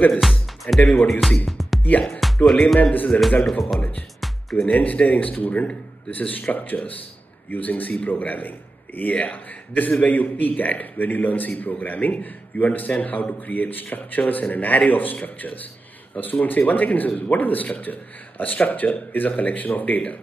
Look at this and tell me what you see. Yeah, to a layman, this is the result of a college. To an engineering student, this is structures using C programming. Yeah, this is where you peak at when you learn C programming. You understand how to create structures and an array of structures. Now, students say, one second, what is a structure? A structure is a collection of data.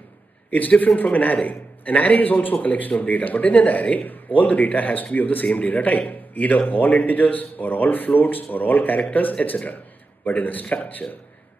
It's different from an array. An array is also a collection of data, but in an array, all the data has to be of the same data type, either all integers or all floats or all characters, etc. But in a structure,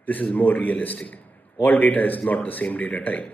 this is more realistic. All data is not the same data type.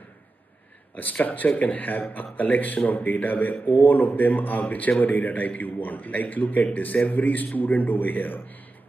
A structure can have a collection of data where all of them are whichever data type you want. Like, look at this every student over here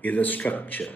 is a structure.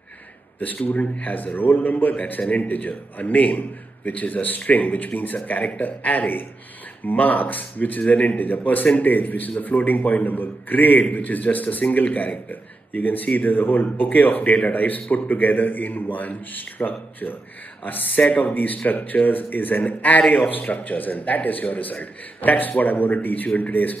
The student has a roll number, that's an integer, a name, which is a string, which means a character array, marks, which is an integer, percentage, which is a floating point number, grade, which is just a single character. You can see there's a whole bouquet of data types put together in one structure. A set of these structures is an array of structures, and that is your result. That's what I'm going to teach you in today's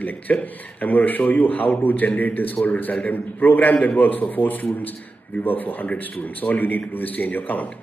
lecture. I'm going to show you how to generate this whole result. And program that works for four students will work for 100 students. All you need to do is change your count.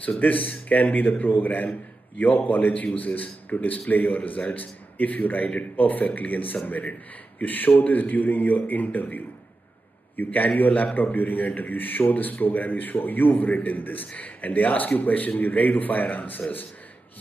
So this can be the program your college uses to display your results if you write it perfectly and submit it. You show this during your interview. You carry your laptop during your interview, show this program, you show you've written this, and they ask you questions, you're ready to fire answers.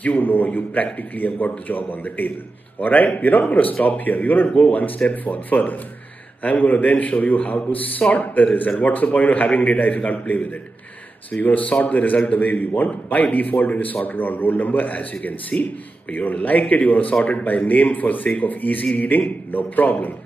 You know you practically have got the job on the table. Alright? We're not going to stop here, we're going to go one step further. I'm going to then show you how to sort the result. What's the point of having data if you can't play with it? So you're going to sort the result the way we want. By default, it is sorted on roll number as you can see. But you don't like it, you want to sort it by name for sake of easy reading, no problem.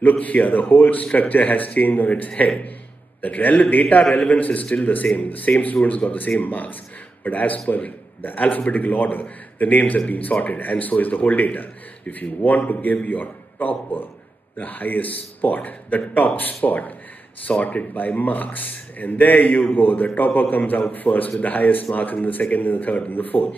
Look here, the whole structure has changed on its head. The data relevance is still the same. The same students got the same marks. But as per the alphabetical order, the names have been sorted and so is the whole data. If you want to give your topper the highest spot, the top spot, sorted by marks. And there you go, the topper comes out first with the highest marks and the second and the third and the fourth.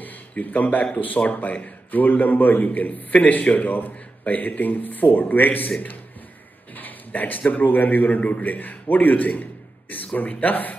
You come back to sort by roll number, you can finish your job by hitting 4 to exit. That's the program we're going to do today. What do you think? Is this going to be tough?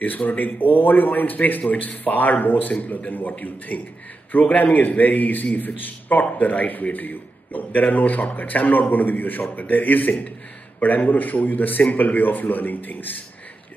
It's going to take all your mind space? No, it's far more simpler than what you think. Programming is very easy if it's taught the right way to you. No, there are no shortcuts. I'm not going to give you a shortcut. There isn't but I'm going to show you the simple way of learning things.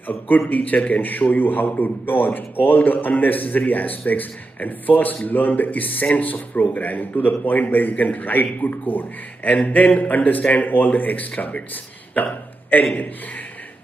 A good teacher can show you how to dodge all the unnecessary aspects and first learn the essence of programming to the point where you can write good code and then understand all the extra bits. Now, anyway,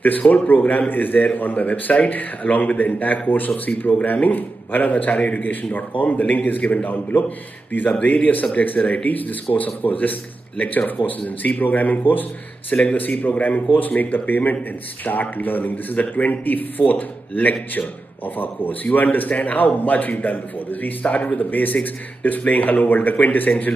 this whole program is there on my website along with the entire course of C programming, bharatacharyaeducation.com. The link is given down below. These are various subjects that I teach. This course, of course, this lecture, of course, is in C programming course. Select the C programming course, make the payment, and start learning. This is the 24th lecture of our course. You understand how much we've done before this. We started with the basics, displaying Hello World, the quintessential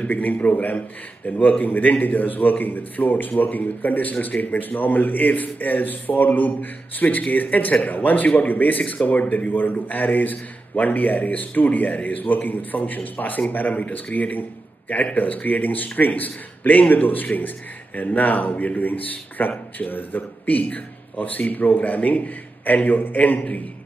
beginning program, then working with integers, working with floats, working with conditional statements, normal, if, else, for loop, switch case, etc. Once you got your basics covered, then we go into arrays, 1D arrays, 2D arrays, working with functions, passing parameters, creating characters, creating strings, playing with those strings. And now we are doing structures, the peak of C programming and your entry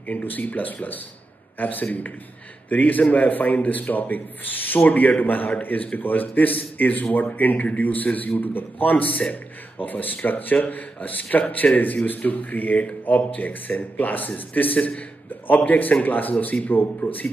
into C++. Absolutely. The reason why I find this topic so dear to my heart is because this is what introduces you to the concept of a structure. A structure is used to create objects and classes. This is the objects and classes of C, Pro, Pro, C++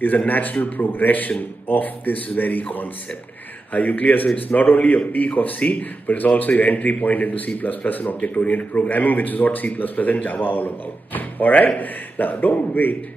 is a natural progression of this very concept. Uh, are you clear? So it's not only a peak of C, but it's also your entry point into C++ and object-oriented programming, which is what C++ and Java are all about. All right? Now, don't wait.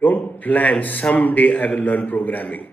Don't plan, someday I will learn programming.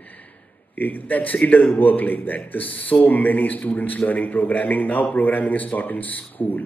It, that's, it doesn't work like that. There's so many students learning programming. Now programming is taught in school.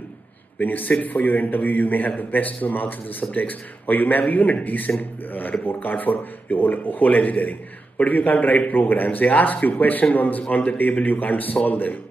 When you sit for your interview, you may have the best marks in the subjects, or you may have even a decent uh, report card for your whole, whole engineering. But if you can't write programs, they ask you questions on, on the table, you can't solve them.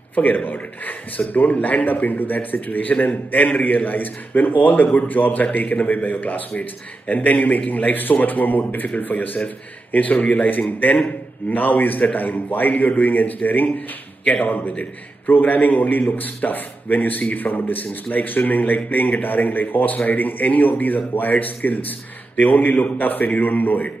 Forget about it. So don't land up into that situation and then realize when all the good jobs are taken away by your classmates and then you're making life so much more, more difficult for yourself. Instead of realizing then now is the time while you're doing engineering, get on with it. Programming only looks tough when you see it from a distance, like swimming, like playing guitaring, like horse riding, any of these acquired skills. They only look tough when you don't know it.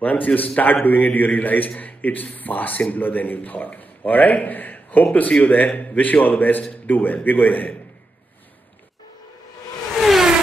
Once you start doing it, you realize it's far simpler than you thought. Alright? Hope to see you there. Wish you all the best. Do well. We're going ahead.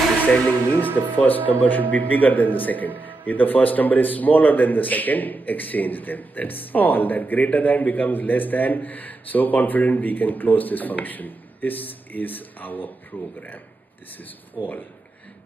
Descending means the first number should be bigger than the second. If the first number is smaller than the second, exchange them. That's oh. all. That greater than becomes less than. So confident we can close this function. This is our program. This is all.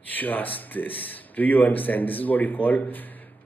Just this. Do you understand? This is what you call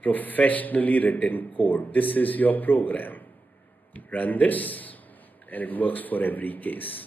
professionally written code. This is your program. Run this and it works for every case.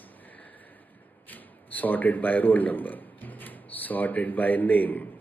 Sorted by roll number, sorted by name,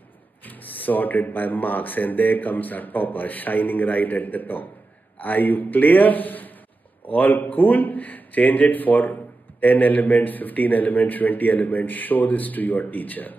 sorted by marks and there comes our topper shining right at the top. Are you clear? All cool? Change it for 10 elements, 15 elements, 20 elements. Show this to your teacher.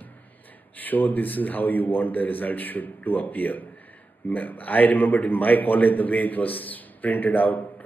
Show this is how you want the result should to appear. I remembered in my college the way it was printed out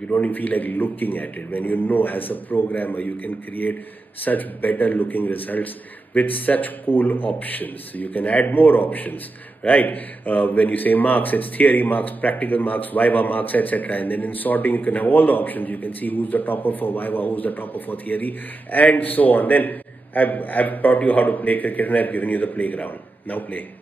you don't even feel like looking at it. When you know as a programmer you can create such better looking results with such cool options. You can add more options right? Uh, when you say marks it's theory marks practical marks viva marks etc and then in sorting you can have all the options. You can see who's the topper for viva who's the topper for theory and so on. Then I've, I've taught you how to play cricket and I've given you the playground. Now play.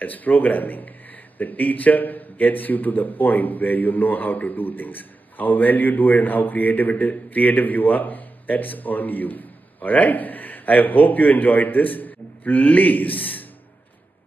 That's programming the teacher gets you to the point where you know how to do things. How well you do it and how creative, it, creative you are, that's on you. Alright? I hope you enjoyed this. Please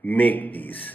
make these,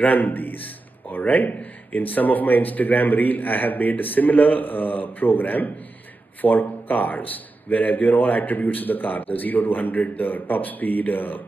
run these. Alright? In some of my Instagram reel, I have made a similar uh, program for cars where I've given all attributes of the car the 0 to 100, the top speed, uh,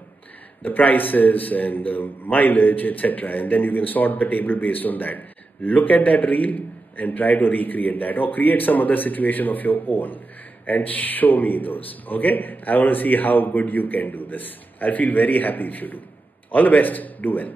the prices and the mileage, etc. And then you can sort the table based on that. Look at that reel and try to recreate that or create some other situation of your own and show me those. Okay? I want to see how good you can do this. I'll feel very happy if you do. All the best. Do well.